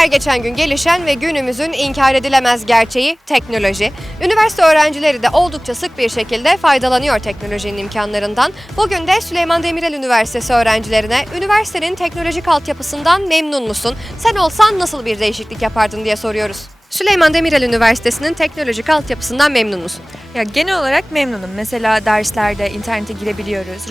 Her geçen gün gelişen ve günümüzün inkar edilemez gerçeği teknoloji. Üniversite öğrencileri de oldukça sık bir şekilde faydalanıyor teknolojinin imkanlarından. Bugün de Süleyman Demirel Üniversitesi öğrencilerine üniversitenin teknolojik altyapısından memnun musun? Sen olsan nasıl bir değişiklik yapardın diye soruyoruz. Süleyman Demirel Üniversitesi'nin teknolojik altyapısından memnun musun? Ya genel olarak memnunum. Mesela derslerde internete girebiliyoruz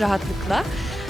rahatlıkla.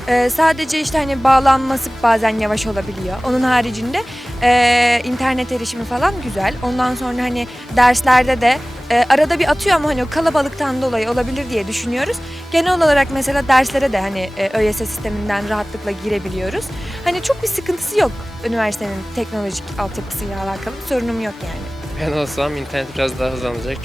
Ee, sadece işte hani bağlanması bazen yavaş olabiliyor. Onun haricinde e, internet erişimi falan güzel. Ondan sonra hani derslerde de e, arada bir atıyor ama hani o kalabalıktan dolayı olabilir diye düşünüyoruz. Genel olarak mesela derslere de hani e, ÖYS sisteminden rahatlıkla girebiliyoruz. Hani çok bir sıkıntısı yok üniversitenin teknolojik altyapısıyla alakalı sorunum yok yani. Ben olsam internet biraz daha hızlanacak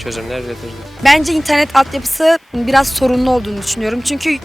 çözümler üretirdim. Bence internet altyapısı biraz sorunlu olduğunu düşünüyorum. Çünkü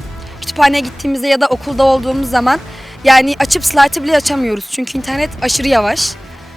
kütüphaneye gittiğimizde ya da okulda olduğumuz zaman yani açıp slaytı bile açamıyoruz. Çünkü internet aşırı yavaş.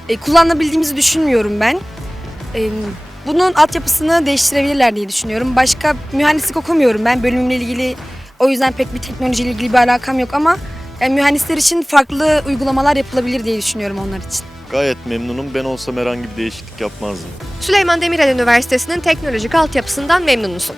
E, kullanabildiğimizi düşünmüyorum ben. E, bunun altyapısını değiştirebilirler diye düşünüyorum. Başka mühendislik okumuyorum ben bölümümle ilgili. O yüzden pek bir teknolojiyle ilgili bir alakam yok ama yani mühendisler için farklı uygulamalar yapılabilir diye düşünüyorum onlar için. Gayet memnunum. Ben olsam herhangi bir değişiklik yapmazdım. Süleyman Demirel Üniversitesi'nin teknolojik altyapısından memnun musun?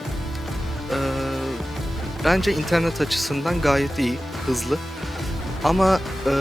Bence internet açısından gayet iyi, hızlı. Ama e,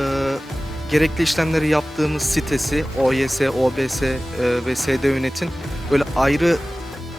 gerekli işlemleri yaptığımız sitesi OYS, OBS e, ve SD Yönet'in böyle ayrı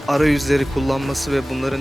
arayüzleri kullanması ve bunların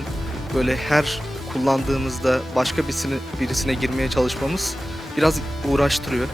böyle her kullandığımızda başka birisine, birisine girmeye çalışmamız biraz uğraştırıyor.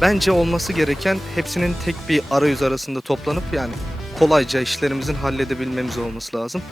Bence olması gereken hepsinin tek bir arayüz arasında toplanıp yani kolayca işlerimizin halledebilmemiz olması lazım.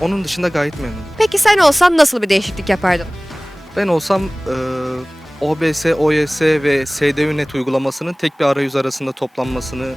Onun dışında gayet memnunum. Peki sen olsan nasıl bir değişiklik yapardın? Ben olsam e, OBS, OYS ve SDÜNet uygulamasının tek bir arayüz arasında toplanmasını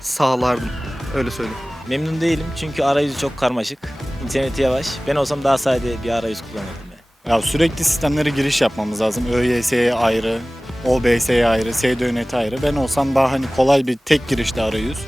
sağlardım. Öyle söyleyeyim. Memnun değilim çünkü arayüzü çok karmaşık. İnterneti yavaş. Ben olsam daha sade bir arayüz kullanırdım. Yani. Ya sürekli sistemlere giriş yapmamız lazım. ÖYS'ye ayrı, OBS'ye ayrı, SDÖNET'e ayrı. Ben olsam daha hani kolay bir tek girişli arayüz.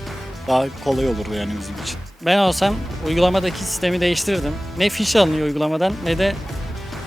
Daha kolay olurdu yani bizim için. Ben olsam uygulamadaki sistemi değiştirirdim. Ne fiş alınıyor uygulamadan ne de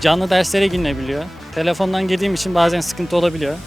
canlı derslere girilebiliyor. Telefondan girdiğim için bazen sıkıntı olabiliyor.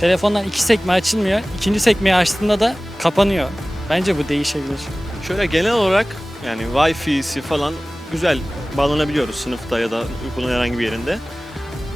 Telefondan iki sekme açılmıyor. İkinci sekmeyi açtığında da kapanıyor. Bence bu değişebilir. Şöyle genel olarak yani Wi-Fi'si falan güzel bağlanabiliyoruz sınıfta ya da okulun herhangi bir yerinde.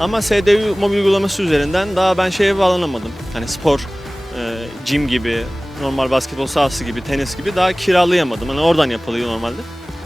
Ama SDU mobil uygulaması üzerinden daha ben şeye bağlanamadım. Hani spor, e, gym gibi, normal basketbol sahası gibi, tenis gibi daha kiralayamadım. Hani oradan yapılıyor normalde.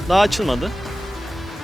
Daha açılmadı.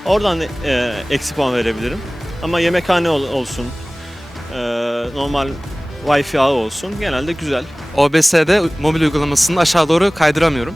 Oradan e, eksi puan verebilirim. Ama yemekhane ol- olsun, e, normal Wi-Fi ağı olsun genelde güzel. OBS'de mobil uygulamasını aşağı doğru kaydıramıyorum.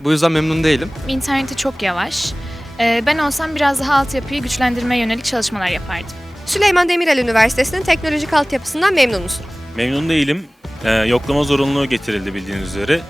Bu yüzden memnun değilim. İnterneti çok yavaş. Ee, ben olsam biraz daha altyapıyı güçlendirmeye yönelik çalışmalar yapardım. Süleyman Demirel Üniversitesi'nin teknolojik altyapısından memnun musun? Memnun değilim. Ee, yoklama zorunluluğu getirildi bildiğiniz üzere.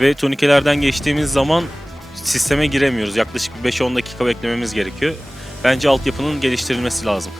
Ve turnikelerden geçtiğimiz zaman sisteme giremiyoruz. Yaklaşık bir 5-10 dakika beklememiz gerekiyor. Bence altyapının geliştirilmesi lazım.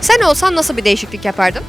Sen olsan nasıl bir değişiklik yapardın?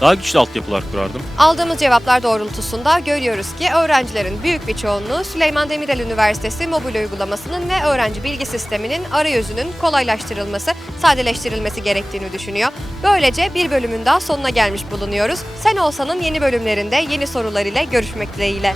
Daha güçlü altyapılar kurardım. Aldığımız cevaplar doğrultusunda görüyoruz ki öğrencilerin büyük bir çoğunluğu Süleyman Demirel Üniversitesi mobil uygulamasının ve öğrenci bilgi sisteminin arayüzünün kolaylaştırılması, sadeleştirilmesi gerektiğini düşünüyor. Böylece bir bölümün daha sonuna gelmiş bulunuyoruz. Sen olsanın yeni bölümlerinde yeni sorular ile görüşmek dileğiyle.